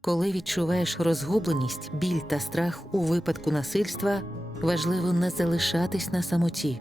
Коли відчуваєш розгубленість, біль та страх у випадку насильства, важливо не залишатись на самоті.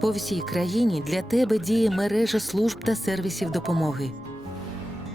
По всій країні для тебе діє мережа служб та сервісів допомоги.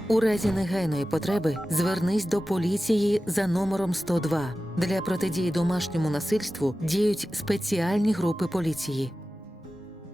У разі негайної потреби звернись до поліції за номером 102. Для протидії домашньому насильству діють спеціальні групи поліції.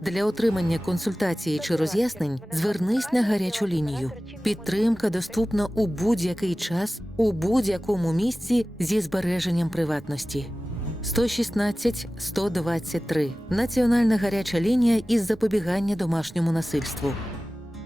Для отримання консультації чи роз'яснень звернись на гарячу лінію. Підтримка доступна у будь-який час, у будь-якому місці зі збереженням приватності. 116 123 Національна гаряча лінія із запобігання домашньому насильству.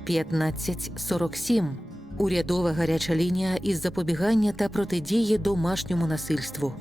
1547 Урядова гаряча лінія із запобігання та протидії домашньому насильству.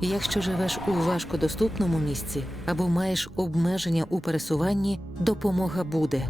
Якщо живеш у важкодоступному місці або маєш обмеження у пересуванні, допомога буде.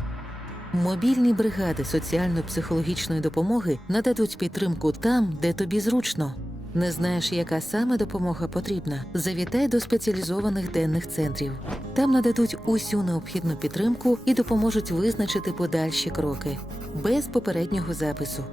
Мобільні бригади соціально-психологічної допомоги нададуть підтримку там, де тобі зручно. Не знаєш, яка саме допомога потрібна? Завітай до спеціалізованих денних центрів. Там нададуть усю необхідну підтримку і допоможуть визначити подальші кроки без попереднього запису.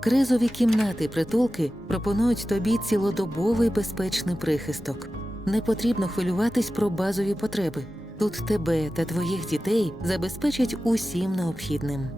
Кризові кімнати притулки пропонують тобі цілодобовий безпечний прихисток. Не потрібно хвилюватись про базові потреби. Тут тебе та твоїх дітей забезпечать усім необхідним.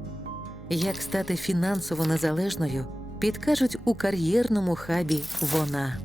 Як стати фінансово незалежною, підкажуть у кар'єрному хабі вона.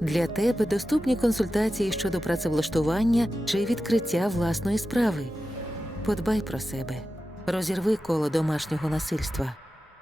Для тебе доступні консультації щодо працевлаштування чи відкриття власної справи. Подбай про себе, розірви коло домашнього насильства.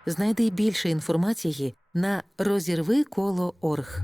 Знайди більше інформації на розірви коло.орг.